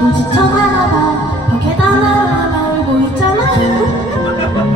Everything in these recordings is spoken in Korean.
눈치쳐하나 봐 벽에다 날아나 울고 있잖아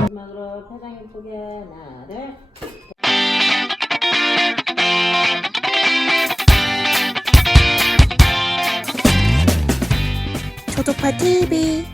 마지막으로 표정 예쁘게 하나 둘 조조파 TV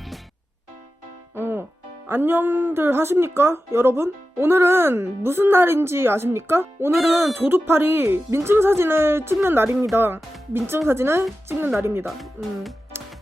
어, 안녕들 하십니까, 여러분? 오늘은 무슨 날인지 아십니까? 오늘은 조두팔이 민증 사진을 찍는 날입니다. 민증 사진을 찍는 날입니다. 음,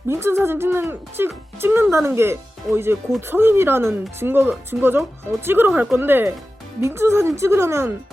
민증 사진 찍는 찍 찍는다는 게 어, 이제 곧 성인이라는 증거 증거죠. 어, 찍으러 갈 건데 민증 사진 찍으려면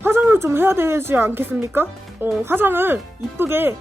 화장을 좀 해야 되지 않겠습니까? 어, 화장을 이쁘게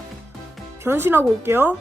변신하고 올게요.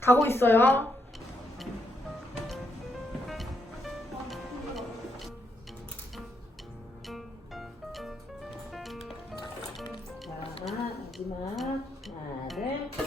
가고 있어요. 마지막 하나 둘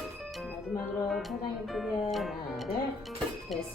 마지막으로 표정 예쁘게 하나 둘 됐어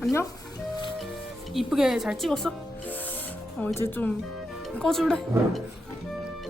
안녕? 이쁘게 잘 찍었어? 어 이제 좀 꺼줄래?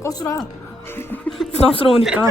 꺼주라 부담스러우니까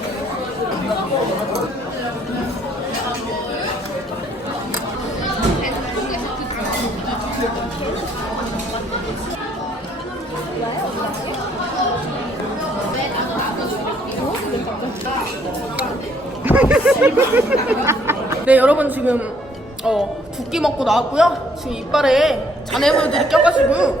네 여러분 지금 어 두 끼 먹고 나왔고요. 지금 이빨에 잔해물들이 껴가지고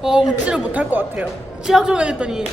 어 웃지를 못할 것 같아요. 치약 좀 해야겠더니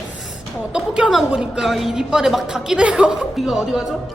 어, 떡볶이 하나 먹으니까 이 이빨에 막 다 끼네요. 이거 어디 가죠?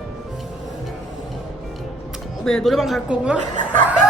네 노래방 갈 거고요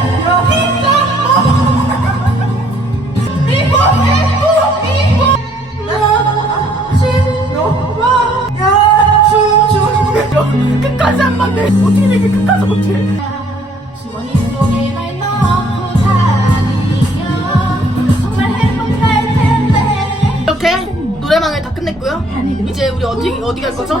행복할 텐데 이렇게 노래방을 다 끝냈고요. 이제 우리 어디 어디 갈 거죠?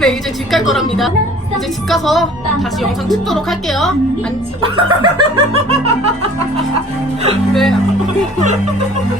네 이제 집 갈 거랍니다. 이제 집 가서 다시 영상 찍도록 할게요. 안... 네.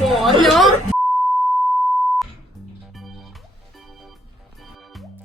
어, 안녕.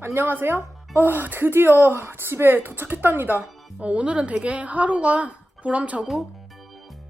안녕하세요. 어, 드디어 집에 도착했답니다. 어, 오늘은 되게 하루가 보람차고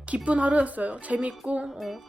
기쁜 하루였어요. 재밌고 어,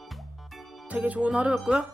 되게 좋은 하루였고요.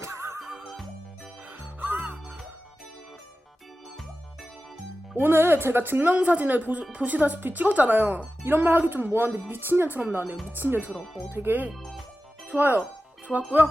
오늘 제가 증명사진을 보, 시다시피 찍었잖아요. 이런 말 하기 좀 뭐한데 미친년처럼 나네요. 미친년처럼. 어, 되게 좋아요. 좋았고요.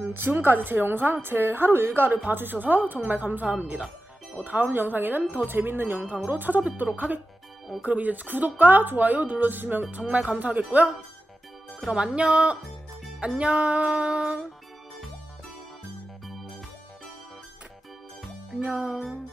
음, 지금까지 제 영상, 제 하루 일과를 봐주셔서 정말 감사합니다. 어, 다음 영상에는 더 재밌는 영상으로 찾아뵙도록 하겠, 어, 그럼 이제 구독과 좋아요 눌러주시면 정말 감사하겠고요. 그럼 안녕. 안녕. 안녕.